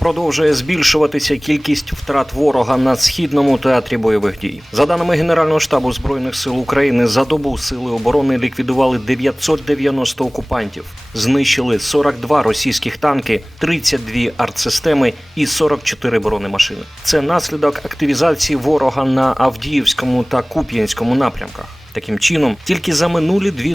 Продовжує збільшуватися кількість втрат ворога на східному театрі бойових дій. За даними Генерального штабу збройних сил України, за добу сили оборони ліквідували 990 окупантів, знищили 42 російських танки, 32 артсистеми і 44 бронемашини. Це наслідок активізації ворога на Авдіївському та Куп'янському напрямках. Таким чином, тільки за минулі дві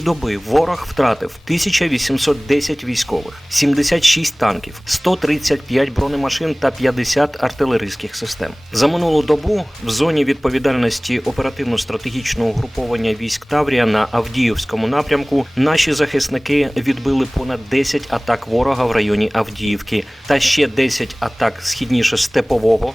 доби ворог втратив 1810 військових, 76 танків, 135 бронемашин та 50 артилерійських систем. За минулу добу в зоні відповідальності оперативно-стратегічного угруповання військ Таврія на Авдіївському напрямку наші захисники відбили понад 10 атак ворога в районі Авдіївки та ще 10 атак східніше Степового,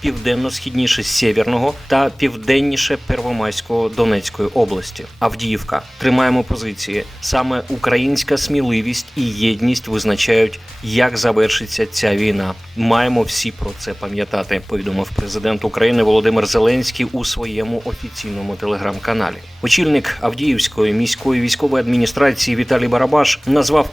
південно-східніше Сєвєрного та південніше Первомайського Донецької області. Авдіївка. Тримаємо позиції. Саме українська сміливість і єдність визначають, як завершиться ця війна. Маємо всі про це пам'ятати. Повідомив президент України Володимир Зеленський у своєму офіційному телеграм-каналі. Очільник Авдіївської міської військової адміністрації Віталій Барабаш назвав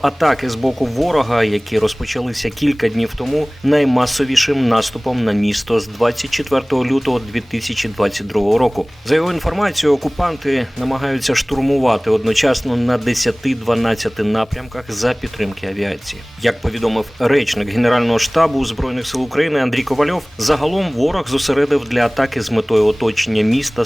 атаки з боку ворога, які розпочалися кілька днів тому, наймасовішим наступом на місто з 24 лютого 2022 року. За його інформацією, окупанти намагаються штурмувати одночасно на 10-12 напрямках за підтримки авіації. Як повідомив речник Генерального штабу збройних сил України Андрій Ковальов, загалом ворог зосередив для атаки з метою оточення міста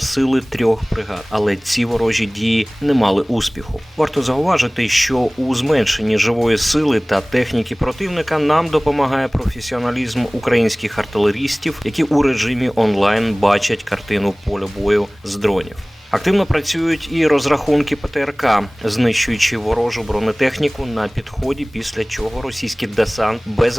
сили трьох бригад, але ці ворожі дії не мали успіху. Варто зауважити, що у зменшенні живої сили та техніки противника нам допомагає професіоналізм українських артилерістів, які у режимі онлайн бачать картину поля бою з дронів. Активно працюють і розрахунки ПТРК, знищуючи ворожу бронетехніку на підході, після чого російський десант без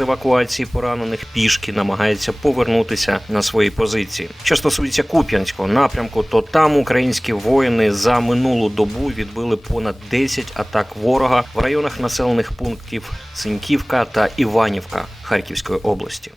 евакуації поранених пішки намагається повернутися на свої позиції. Що стосується Куп'янського напрямку, то там українські воїни за минулу добу відбили понад 10 атак ворога в районах населених пунктів Синьківка та Іванівка Харківської області.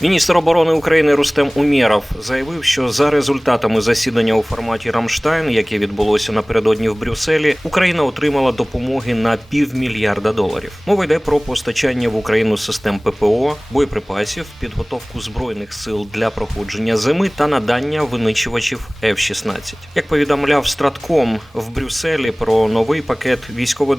Міністр оборони України Рустем Умєров заявив, що за результатами засідання у форматі Рамштайн, яке відбулося напередодні в Брюсселі, Україна отримала допомоги на півмільярда доларів. Мова йде про постачання в Україну систем ППО, боєприпасів, підготовку збройних сил для проходження зими та надання винищувачів F-16. Як повідомляв Стратком в Брюсселі про новий пакет військової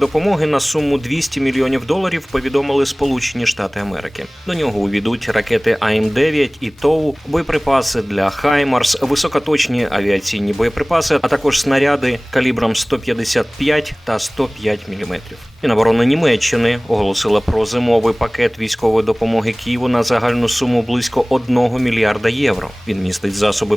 допомоги на суму 200 мільйонів доларів, повідомили Сполучені Штати Америки. До нього увійдуть ракети АМ-9 і ТОУ, боєприпаси для Хаймарс, високоточні авіаційні боєприпаси, а також снаряди калібром 155 та 105 мм. Міноборони Німеччини оголосила про зимовий пакет військової допомоги Києву на загальну суму близько 1 мільярда євро. Він містить засоби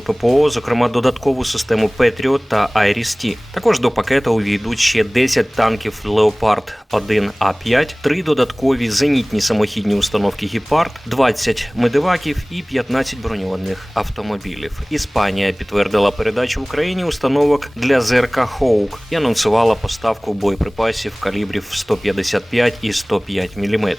ППО, зокрема додаткову систему Петріот та Айріс-Ті. Також до пакета увійдуть ще 10 танків Леопард 1 А5, 3 додаткові зенітні самохідні установки Гіпард, 20 медиваків і 15 броньованих автомобілів. Іспанія підтвердила передачу Україні установок для ЗРК Хоук і анонсувала поставку боєприпасів калібрів 155 і 105 мм.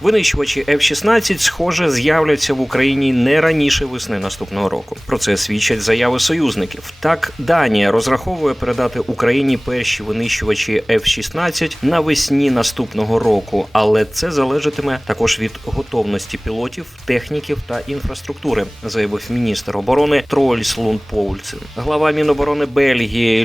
Винищувачі F-16, схоже, з'являться в Україні не раніше весни наступного року. Про це свідчать заяви союзників. Так, Данія розраховує передати Україні перші винищувачі F-16 навесні наступного року, але це залежатиме також від готовності пілотів, техніків та інфраструктури, заявив міністр оборони Трольс Лунд Поульсен. Глава Міноборони Бельгії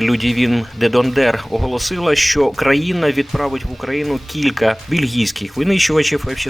Людівін Дедондер оголосила, що країна відправить в Україну кілька бельгійських винищувачів F-16,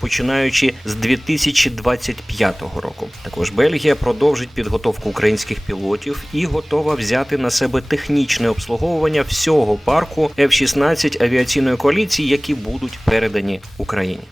починаючи з 2025 року. Також Бельгія продовжить підготовку українських пілотів і готова взяти на себе технічне обслуговування всього парку F-16 авіаційної коаліції, які будуть передані Україні.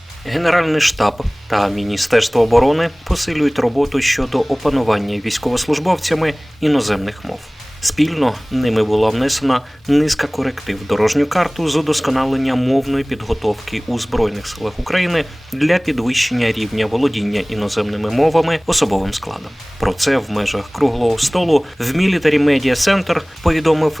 Генеральний штаб та Міністерство оборони посилюють роботу щодо опанування військовослужбовцями іноземних мов. Спільно ними була внесена низка коректив дорожню карту з удосконалення мовної підготовки у Збройних силах України для підвищення рівня володіння іноземними мовами особовим складом. Про це в межах круглого столу в Military Media Center повідомив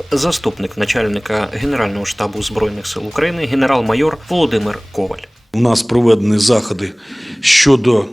заступник начальника Генерального штабу Збройних сил України генерал-майор Володимир Коваль. У нас проведені заходи щодо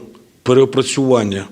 переопрацювання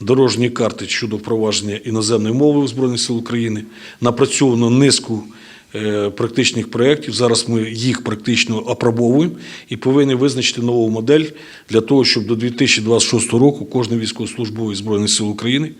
дорожньої карти щодо впровадження іноземної мови у Збройних сил України. Напрацьовано низку е, практичних проєктів. Зараз ми їх практично опробовуємо і повинні визначити нову модель для того, щоб до 2026 року кожен військовослужбовець Збройних сил України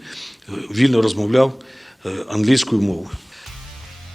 е, вільно розмовляв е, англійською мовою.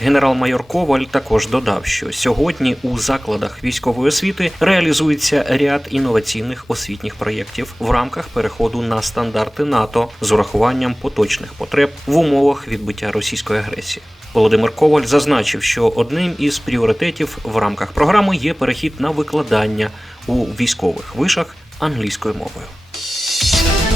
Генерал-майор Коваль також додав, що сьогодні у закладах військової освіти реалізується ряд інноваційних освітніх проєктів в рамках переходу на стандарти НАТО з урахуванням поточних потреб в умовах відбиття російської агресії. Володимир Коваль зазначив, що одним із пріоритетів в рамках програми є перехід на викладання у військових вишах англійською мовою.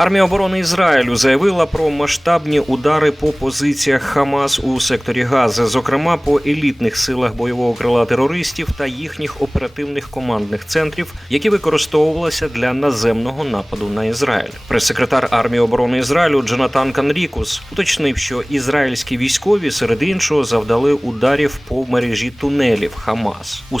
Армія оборони Ізраїлю заявила про масштабні удари по позиціях Хамас у секторі Гази, зокрема по елітних силах бойового крила терористів та їхніх оперативних командних центрів, які використовувалися для наземного нападу на Ізраїль. Прес-секретар армії оборони Ізраїлю Джонатан Канрікус уточнив, що ізраїльські військові серед іншого завдали ударів по мережі тунелів Хамас. У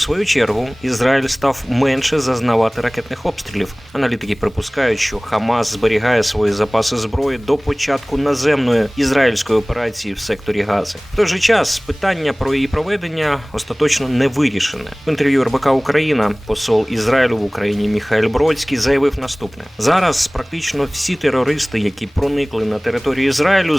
свою чергу Ізраїль став менше зазнавати ракетних обстрілів. Аналітики припускають, що Хамас зберігає свої запаси зброї до початку наземної ізраїльської операції в секторі Гази. В той же час питання про її проведення остаточно не вирішене. В інтерв'ю РБК Україна посол Ізраїлю в Україні Міхаель Бродський заявив наступне: зараз практично всі терористи, які проникли на територію Ізраїлю,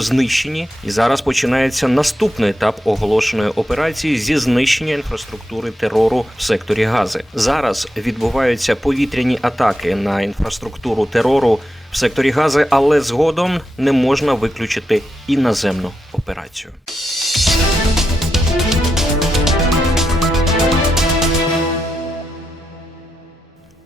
знищені, і зараз починається наступний етап оголошеної операції зі знищення інфраструктури терору в секторі Гази. Зараз відбуваються повітряні атаки на інфраструктуру терору в секторі Гази, але згодом не можна виключити і наземну операцію.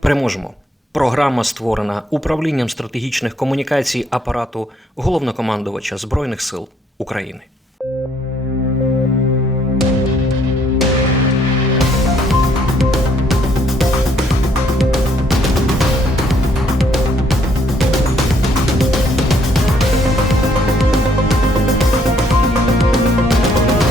Переможемо. Програма створена управлінням стратегічних комунікацій апарату головнокомандувача Збройних сил України.